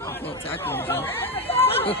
I'll him.